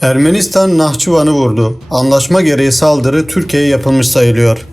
Ermenistan Nahçıvan'ı vurdu. Anlaşma gereği saldırı Türkiye'ye yapılmış sayılıyor.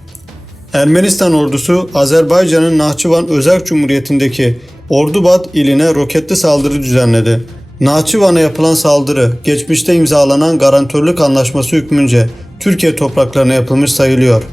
Ermenistan ordusu Azerbaycan'ın Nahçıvan Özerk Cumhuriyeti'ndeki Ordubat iline roketli saldırı düzenledi. Nahçıvan'a yapılan saldırı geçmişte imzalanan garantörlük anlaşması hükmünce Türkiye topraklarına yapılmış sayılıyor.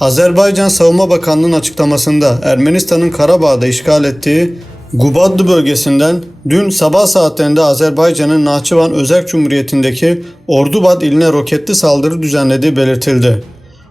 Azerbaycan Savunma Bakanlığı'nın açıklamasında Ermenistan'ın Karabağ'da işgal ettiği Gubadlı bölgesinden dün sabah saatlerinde Azerbaycan'ın Nahçıvan Özerk Cumhuriyeti'ndeki Ordubad iline roketli saldırı düzenlediği belirtildi.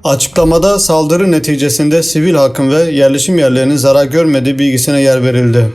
Açıklamada saldırı neticesinde sivil halkın ve yerleşim yerlerinin zarar görmediği bilgisine yer verildi.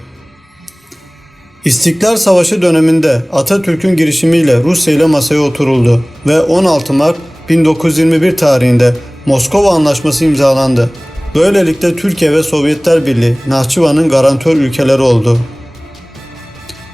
İstiklal Savaşı döneminde Atatürk'ün girişimiyle Rusya ile masaya oturuldu ve 16 Mart 1921 tarihinde Moskova Anlaşması imzalandı. Böylelikle Türkiye ve Sovyetler Birliği Nahçıvan'ın garantör ülkeleri oldu.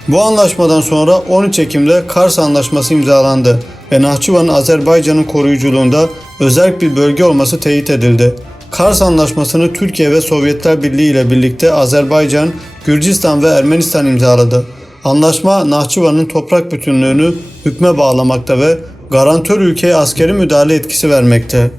Bu anlaşmadan sonra 13 Ekim'de Kars Anlaşması imzalandı ve Nahçıvan'ın Azerbaycan'ın koruyuculuğunda özel bir bölge olması teyit edildi. Kars Anlaşması'nı Türkiye ve Sovyetler Birliği ile birlikte Azerbaycan, Gürcistan ve Ermenistan imzaladı. Anlaşma Nahçıvan'ın toprak bütünlüğünü hükme bağlamakta ve garantör ülkeye askeri müdahale etkisi vermekte.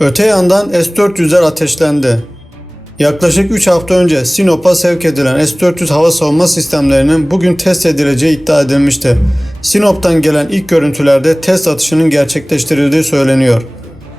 Öte yandan S-400'ler ateşlendi. Yaklaşık 3 hafta önce Sinop'a sevk edilen S-400 hava savunma sistemlerinin bugün test edileceği iddia edilmişti. Sinop'tan gelen ilk görüntülerde test atışının gerçekleştirildiği söyleniyor.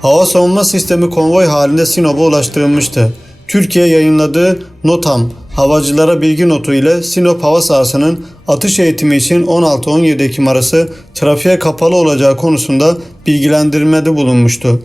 Hava savunma sistemi konvoy halinde Sinop'a ulaştırılmıştı. Türkiye yayınladığı NOTAM havacılara bilgi notu ile Sinop hava sahasının atış eğitimi için 16-17 Ekim arası trafiğe kapalı olacağı konusunda bilgilendirmede bulunmuştu.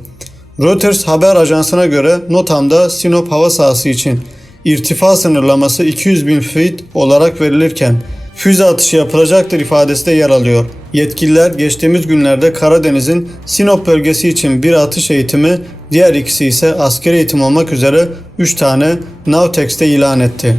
Reuters haber ajansına göre NOTAM'da Sinop hava sahası için irtifa sınırlaması 200 bin feet olarak verilirken füze atışı yapılacaktır ifadesi de yer alıyor. Yetkililer geçtiğimiz günlerde Karadeniz'in Sinop bölgesi için bir atış eğitimi, diğer ikisi ise askeri eğitim olmak üzere 3 tane Navtex'te ilan etti.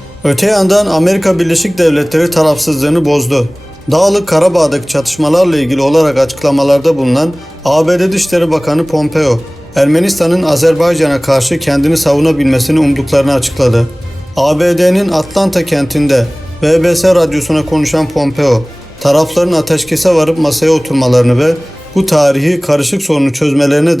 Öte yandan Amerika Birleşik Devletleri tarafsızlığını bozdu. Dağlık Karabağ'daki çatışmalarla ilgili olarak açıklamalarda bulunan ABD Dışişleri Bakanı Pompeo, Ermenistan'ın Azerbaycan'a karşı kendini savunabilmesini umduklarını açıkladı. ABD'nin Atlanta kentinde BBC radyosuna konuşan Pompeo, tarafların ateşkese varıp masaya oturmalarını ve bu tarihi karışık sorunu çözmelerine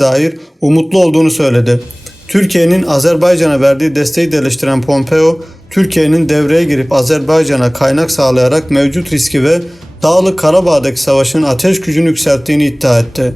dair umutlu olduğunu söyledi. Türkiye'nin Azerbaycan'a verdiği desteği de eleştiren Pompeo, Türkiye'nin devreye girip Azerbaycan'a kaynak sağlayarak mevcut riski ve Dağlık Karabağ'daki savaşın ateş gücünü yükselttiğini iddia etti.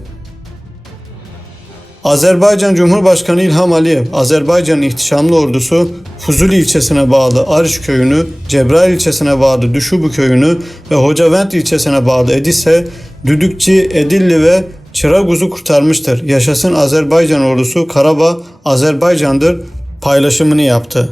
Azerbaycan Cumhurbaşkanı İlham Aliyev, Azerbaycan'ın ihtişamlı ordusu Fuzuli ilçesine bağlı Arış köyünü, Cebrail ilçesine bağlı Düşubu köyünü ve Hocavent ilçesine bağlı Edise, Düdükçi, Edilli ve Çıraguz'u kurtarmıştır. Yaşasın Azerbaycan ordusu Karabağ Azerbaycan'dır paylaşımını yaptı.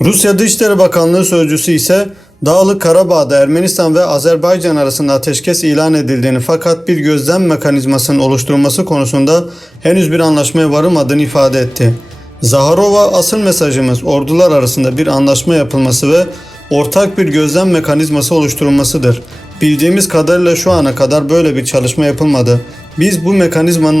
Rusya Dışişleri Bakanlığı sözcüsü ise Dağlık Karabağ'da Ermenistan ve Azerbaycan arasında ateşkes ilan edildiğini fakat bir gözlem mekanizmasının oluşturulması konusunda henüz bir anlaşmaya varılmadığını ifade etti. Zaharova asıl mesajımız ordular arasında bir anlaşma yapılması ve ortak bir gözlem mekanizması oluşturulmasıdır. Bildiğimiz kadarıyla şu ana kadar böyle bir çalışma yapılmadı. Biz bu mekanizmanın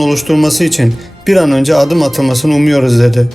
oluşturulması için bir an önce adım atılmasını umuyoruz dedi.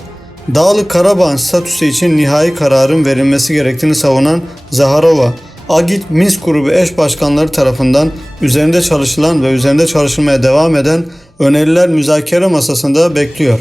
Dağlık Karabağ'ın statüsü için nihai kararın verilmesi gerektiğini savunan Zaharova, Agit Minsk grubu eş başkanları tarafından üzerinde çalışılan ve üzerinde çalışılmaya devam eden öneriler müzakere masasında bekliyor.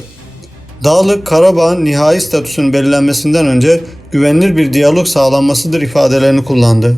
Dağlık Karabağ'ın nihai statüsünün belirlenmesinden önce güvenilir bir diyalog sağlanmasıdır ifadelerini kullandı.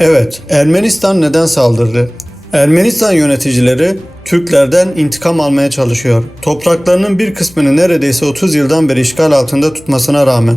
Evet, Ermenistan neden saldırdı? Ermenistan yöneticileri Türklerden intikam almaya çalışıyor. Topraklarının bir kısmını neredeyse 30 yıldan beri işgal altında tutmasına rağmen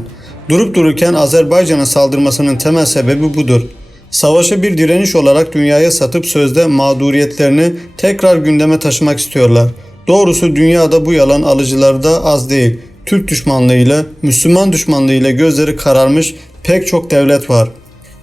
durup dururken Azerbaycan'a saldırmasının temel sebebi budur. Savaşı bir direniş olarak dünyaya satıp sözde mağduriyetlerini tekrar gündeme taşımak istiyorlar. Doğrusu dünyada bu yalan alıcıları da az değil. Türk düşmanlığıyla, Müslüman düşmanlığıyla gözleri kararmış pek çok devlet var.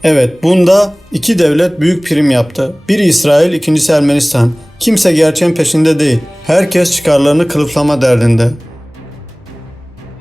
Evet bunda iki devlet büyük prim yaptı. Biri İsrail, ikincisi Ermenistan. Kimse gerçeğin peşinde değil. Herkes çıkarlarını kılıflama derdinde.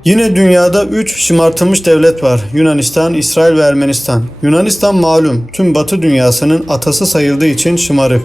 Yine dünyada 3 şımartılmış devlet var. Yunanistan, İsrail ve Ermenistan. Yunanistan malum tüm batı dünyasının atası sayıldığı için şımarık.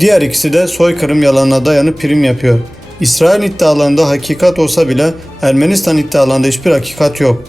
Diğer ikisi de soykırım yalanına dayanıp prim yapıyor. İsrail iddialarında hakikat olsa bile Ermenistan iddialarında hiçbir hakikat yok.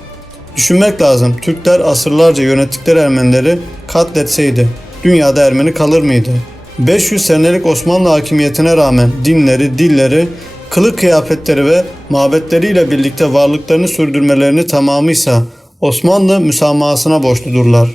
Düşünmek lazım. Türkler asırlarca yönettikleri Ermenileri katletseydi dünyada Ermeni kalır mıydı? 500 senelik Osmanlı hakimiyetine rağmen dinleri, dilleri, kılık kıyafetleri ve mabetleriyle birlikte varlıklarını sürdürmelerini tamamıysa Osmanlı müsamahasına borçludurlar.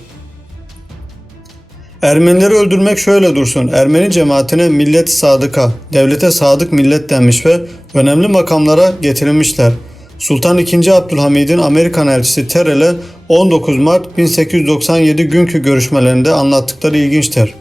Ermenileri öldürmek şöyle dursun. Ermeni cemaatine millet sadıka, devlete sadık millet denmiş ve önemli makamlara getirilmişler. Sultan II. Abdülhamid'in Amerikan elçisi Terrell'e 19 Mart 1897 günkü görüşmelerinde anlattıkları ilginçtir.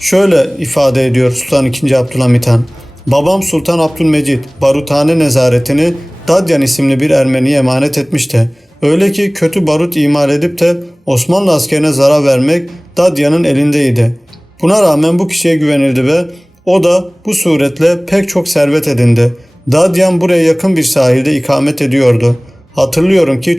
Şöyle ifade ediyor Sultan II. Abdülhamit Han. Babam Sultan Abdülmecid baruthane nezaretini Dadyan isimli bir Ermeniye emanet etmişti. Öyle ki kötü barut imal edip de Osmanlı askerine zarar vermek Dadyan'ın elindeydi. Buna rağmen bu kişiye güvenildi ve o da bu suretle pek çok servet edindi. Dadyan buraya yakın bir sahilde ikamet ediyordu. Hatırlıyorum ki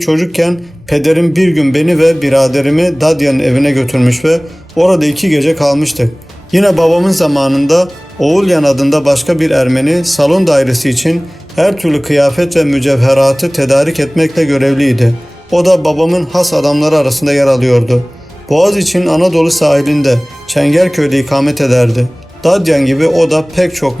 çocukken pederim bir gün beni ve biraderimi Dadyan'ın evine götürmüş ve orada iki gece kalmıştık. Yine babamın zamanında Oğulyan adında başka bir Ermeni salon dairesi için her türlü kıyafet ve mücevheratı tedarik etmekle görevliydi. O da babamın has adamları arasında yer alıyordu. Boğaz için Anadolu sahilinde Çengelköy'de ikamet ederdi. Dadyan gibi o da pek çok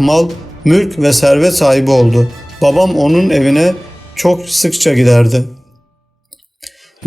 mal, mülk ve servet sahibi oldu. Babam onun evine çok sıkça giderdi.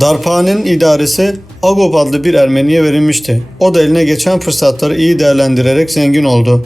Darphane'nin idaresi Agop adlı bir Ermeniye verilmişti. O da eline geçen fırsatları iyi değerlendirerek zengin oldu.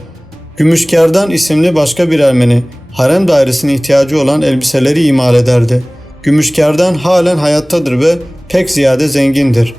Gümüşkerdan isimli başka bir Ermeni, harem dairesine ihtiyacı olan elbiseleri imal ederdi. Gümüşkerdan halen hayattadır ve pek ziyade zengindir.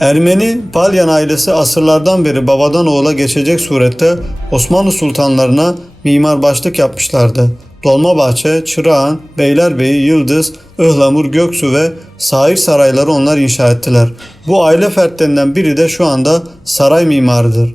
Ermeni Balyan ailesi asırlardan beri babadan oğula geçecek surette Osmanlı sultanlarına mimar başlık yapmışlardı. Dolmabahçe, Çırağan, Beylerbeyi, Yıldız, Ihlamur, Göksu ve Sair sarayları onlar inşa ettiler. Bu aile fertlerinden biri de şu anda saray mimarıdır.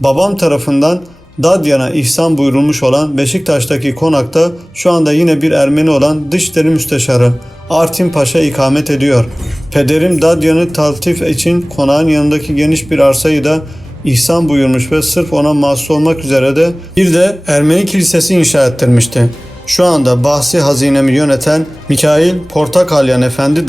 Babam tarafından Dadyan'a ihsan buyurulmuş olan Beşiktaş'taki konakta şu anda yine bir Ermeni olan Dışişleri Müsteşarı Artin Paşa ikamet ediyor. Pederim Dadyan'ı taltif için konağın yanındaki geniş bir arsayı da ihsan buyurmuş ve sırf ona mahsus olmak üzere de bir de Ermeni kilisesi inşa ettirmişti. Şu anda bahsi hazinemi yöneten Mikail Portakalyan Efendi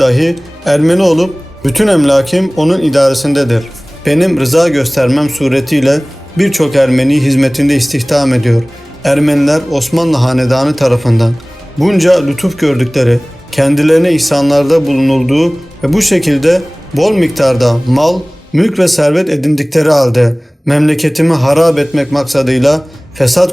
dahi Ermeni olup bütün emlakim onun idaresindedir. Benim rıza göstermem suretiyle birçok Ermeni hizmetinde istihdam ediyor. Ermeniler Osmanlı Hanedanı tarafından bunca lütuf gördükleri, kendilerine ihsanlarda bulunulduğu ve bu şekilde bol miktarda mal, mülk ve servet edindikleri halde memleketimi harap etmek maksadıyla fesat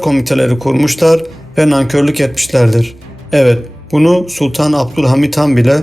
komiteleri kurmuşlar ve nankörlük etmişlerdir. Evet, bunu Sultan Abdülhamit Han bile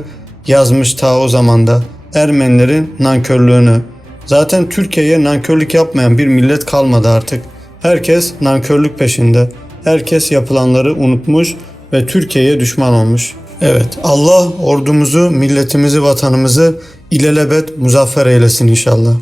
yazmış ta o zamanda Ermenilerin nankörlüğünü. Zaten Türkiye'ye nankörlük yapmayan bir millet kalmadı artık. Herkes nankörlük peşinde. Herkes yapılanları unutmuş ve Türkiye'ye düşman olmuş. Evet, Allah ordumuzu, milletimizi, vatanımızı ilelebet muzaffer eylesin inşallah.